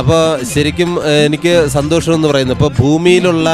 അപ്പോൾ ശരിക്കും എനിക്ക് സന്തോഷം എന്ന് പറയുന്നത് ഇപ്പോൾ ഭൂമിയിലുള്ള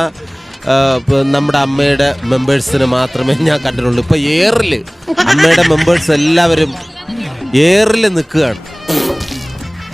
ഇപ്പൊ നമ്മുടെ അമ്മയുടെ മെമ്പേഴ്സിന് മാത്രമേ ഞാൻ കണ്ടിട്ടുള്ളൂ ഇപ്പോൾ എയറിൽ അമ്മയുടെ മെമ്പേഴ്സ് എല്ലാവരും എയറിൽ നിൽക്കുകയാണ്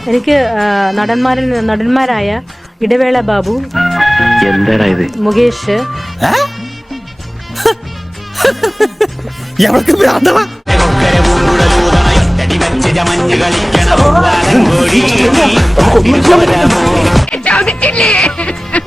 എനിക്ക് നടന്മാരിൽ നടന്മാരായ ഇടവേള ബാബു എന്താടാ ഇത് മുകേഷ്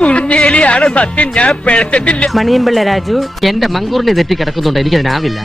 ഉണ്ണിയിലാണ് സത്യം. ഞാൻ പിഴച്ചിട്ടില്ല മണിയമ്പിള്ള രാജു. എന്റെ മങ്കൂറിനെ തെറ്റി കിടക്കുന്നുണ്ട് എനിക്കതിനാവില്ല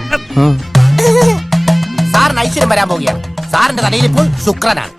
സാറിന് ഐശ്വര്യം വരാൻ പോവുകയാണ്. സാറിന്റെ തലയിൽ ഇപ്പോൾ ശുക്രനാണ്.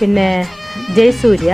പിന്നെ ജയസൂര്യ.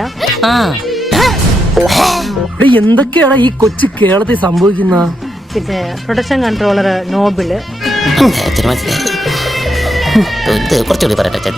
എന്തൊക്കെയാണ് ഈ കൊച്ചു കേരളത്തിൽ സംഭവിക്കുന്ന? പിന്നെ പ്രൊഡക്ഷൻ കൺട്രോളർ നോബിൾ. കുറച്ചുകൂടി പറയട്ടെ?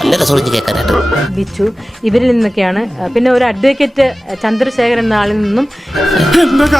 നല്ല കേൾക്കാനായിട്ട്. ബിച്ചു ഇവരിൽ നിന്നൊക്കെയാണ്. പിന്നെ ഒരു അഡ്വക്കേറ്റ് ചന്ദ്രശേഖരൻ എന്ന ആളിൽ നിന്നും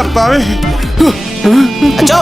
അപ്പൊ അച്ഛോ.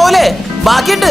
പോലെ ബാക്കിയുണ്ട്.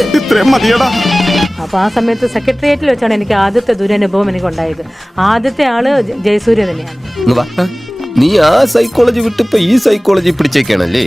അപ്പോൾ ആ സമയത്ത് സെക്രട്ടേറിയറ്റിൽ വെച്ചാണ് എനിക്ക് ആദ്യത്തെ ദുരനുഭവം എനിക്ക് ഉണ്ടായത് ആദ്യത്തെ ആൾ ജയസൂര്യ തന്നെയാണ്. നീ ആ സൈക്കോളജി വിട്ടിപ്പോ ഈ സൈക്കോളജി പിടിച്ചേക്കാണല്ലേ?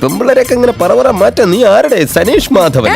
പെമ്പിളരൊക്കെ ഇങ്ങനെ പറവറ മാറ്റ നീ ആരുടെ? സനീഷ് മാധവൻ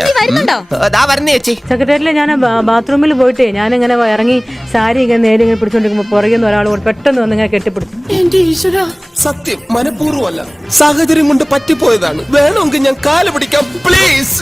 സെക്രട്ടേറിയറ്റിൽ ഞാൻ ബാത്റൂമിൽ പോയിട്ട് ഞാനിങ്ങനെ ഇറങ്ങി സാരി ഇങ്ങനെ നേരെ ഇങ്ങനെ പിടിച്ചോണ്ടിരിക്കുമ്പോ പുറകെ നിന്ന് ഒരാൾ പെട്ടെന്ന് വന്ന് ഇങ്ങനെ കെട്ടിപ്പിടിച്ചു. സത്യം മനഃപൂർവമല്ല. സാഹചര്യം കൊണ്ട് പറ്റിപ്പോയതാണ്. വേണമെങ്കിൽ ഞാൻ കാൽ പിടിക്കാം പ്ലീസ്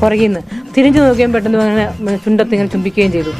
പുറകിൽ നിന്ന്. തിരിഞ്ഞു നോക്കിയാൽ പെട്ടെന്ന് അങ്ങനെ ചുണ്ടത്ത് ഇങ്ങനെ ചുംബിക്കുകയും ചെയ്തു.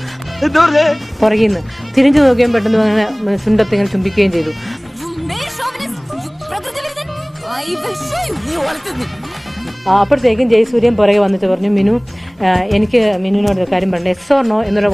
പുറകിൽ നിന്ന്. തിരിഞ്ഞു നോക്കിയാൽ പെട്ടെന്ന് അങ്ങനെ ചുണ്ടത്ത് ഇങ്ങനെ ചുംബിക്കുകയും ചെയ്തു. അപ്പോഴത്തേക്കും ജയസൂര്യൻ പുറകെ വന്നിട്ട് പറഞ്ഞു മിനു എനിക്ക് മിനുവിനോട് ഒരു കാര്യം പറഞ്ഞു. എസ് ഓർ നോ എന്നൊരു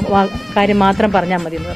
കാര്യം മാത്രം പറഞ്ഞാൽ മതി എന്ന്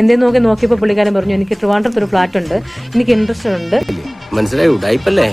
എന്തേ നോക്കി നോക്കിയപ്പോൾ പുള്ളിക്കാരൻ പറഞ്ഞു എനിക്ക് ട്രിവാൻഡ്രത്ത് ഒരു ഫ്ലാറ്റ് ഉണ്ട്. എനിക്ക് ഇൻട്രസ്റ്റ് ഉണ്ട്. മനസ്സിലായി? ഉടായിപ്പല്ലേ?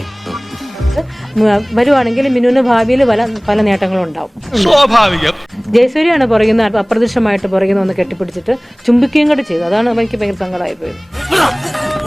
വരുവാണെങ്കിൽ മിനുവിന് ഭാവിയിൽ പല പല നേട്ടങ്ങളും ഉണ്ടാവും സ്വാഭാവികം. ജയസൂര്യാണ് പുറകുന്ന അപ്രത്യക്ഷമായിട്ട് പുറകുന്ന ഒന്ന് കെട്ടിപ്പിടിച്ചിട്ട് ചുംബിക്കുകയും കൂടെ ചെയ്തു. അതാണ് എനിക്ക് ഭയങ്കര സങ്കടമായി പോയത്.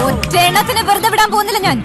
ഒറ്റെണ്ണത്തിന് വെറുതെ വിടാൻ പോകുന്നില്ല ഞാൻ.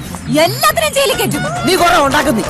എല്ലാത്തിനും ജയിലിൽ കയറ്റും. നീ കുറെ ഉണ്ടാക്കുന്നി.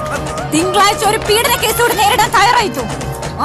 തിങ്കളാഴ്ച ഒരു പീഡന കേസോട് നേരിടാൻ തയ്യാറായിട്ടു?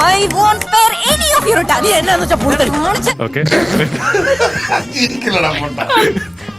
I won't spare any of your നീ എന്നാന്ന് വെച്ചാ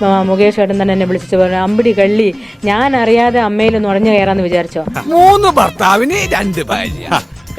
ആ, മുകേഷ് ഏട്ടൻ തന്നെ എന്നെ വിളിച്ചു പറഞ്ഞു അമ്പിടി കള്ളി ഞാൻ അറിയാതെ അമ്മയിൽ നുഴഞ്ഞു കയറാന്ന് വിചാരിച്ചോ? മൂന്ന് ഭർത്താവിന് രണ്ട് ഭാര്യ.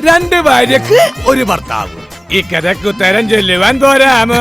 രണ്ട് ഭാര്യക്ക് ഒരു ഭർത്താവ്. ഈ കഥക്ക് ഉത്തരം ചൊല്ലുവാൻ പോരാമോ?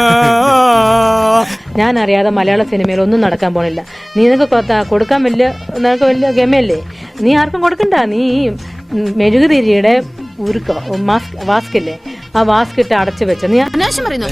ഞാൻ അറിയാതെ മലയാള സിനിമയിൽ ഒന്നും നടക്കാൻ പോണില്ല. നീ നിനക്ക് കൊത്ത- കൊടുക്കാൻ വലിയ നിനക്ക് വലിയ ഗമയല്ലേ? നീ ആർക്കും കൊടുക്കണ്ട. നീ ഈ മെഴുകുതിരിയുടെ ഉരുക്ക മാസ്ക് വാസ്കില്ലേ ആ വാസ്ക് ഇട്ട് അടച്ചു വെച്ച. നീ അനാവശ്യം പറയുന്നു.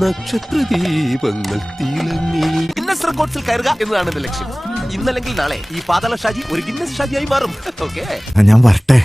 നക്ഷത്ര ദീപങ്ങൾ തിളങ്ങി ഗിന്നസ് റെക്കോർഡ്സിൽ കയറുക എന്നതാണ് എന്റെ ലക്ഷ്യം. ഇന്നല്ലെങ്കിൽ നാളെ ഈ പാതാള ഷാജി ഒരു ഗിന്നസ് ഷാജിയായി മാറും. ഓക്കേ ഞാൻ വരട്ടെ.